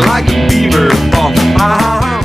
like a beaver bump. ah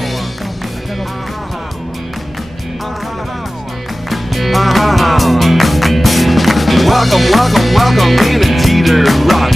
welcome, welcome ah a teeter rock.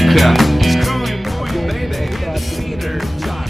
Screwing boy, baby, in a cedar jock.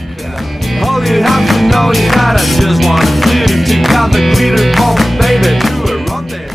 All you have to know is that I just want to do. Take out the glitter pump, baby, do a run there.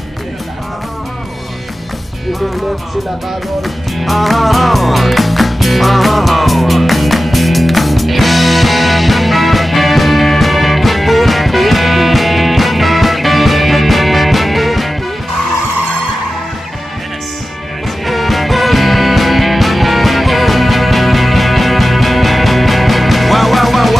Ah, ah, ah.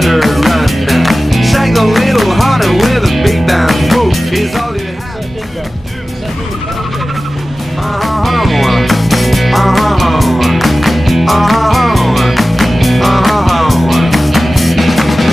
better Shake a little harder with a big band move. He's all you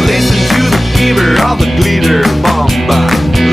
Listen to the fever of the glitter bomba.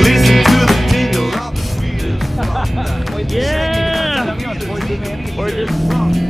Listen to the tingle yeah!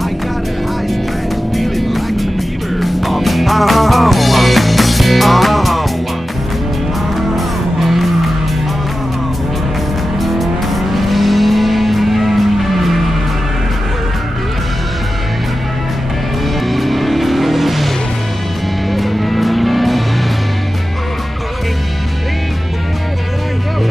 I got it.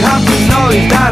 Have to know is that